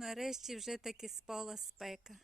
нарешті вже таки спала спека.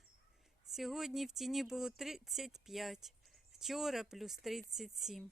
Сьогодні в тіні було 35, вчора плюс 37.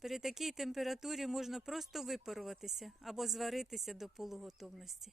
При такій температурі можна просто випаруватися або зваритися до полуготовності.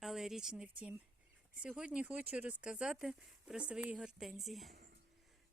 Але річ не в тім. Сьогодні хочу розказати про свої гортензії.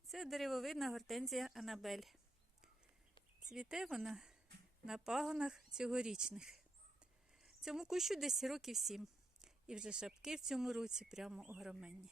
Це деревовидна гортензія Анабель. Цвіте вона на пагонах цьогорічних. Цьому кущу десь років сім. І вже шапки в цьому році прямо огроменні.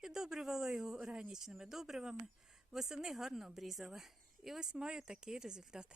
Підобрювала його органічними добривами, восени гарно обрізала. І ось маю такий результат.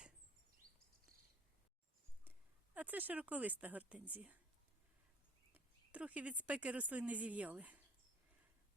А це широколиста гортензія. Трохи від спеки рослини зів'яли.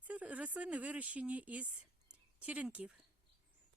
Це рослини вирощені із черенків.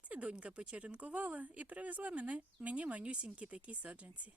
Це донька почеренкувала і привезла мене, мені манюсінькі такі саджанці.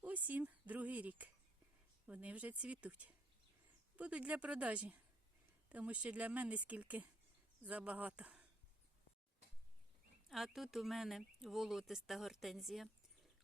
Ось їм другий рік. Вони вже цвітуть. Будуть для продажі, тому що для мене скільки забагато. А тут у мене волотиста гортензія.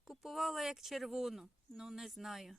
Купувала як червону, ну не знаю.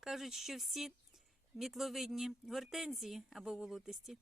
Кажуть, що всі мітловидні гортензії або волотисті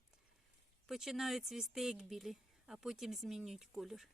починають цвісти як білі, а потім змінюють колір.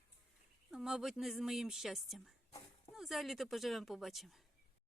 Ну, мабуть, не з моїм щастям. Ну, взагалі то поживемо, побачимо.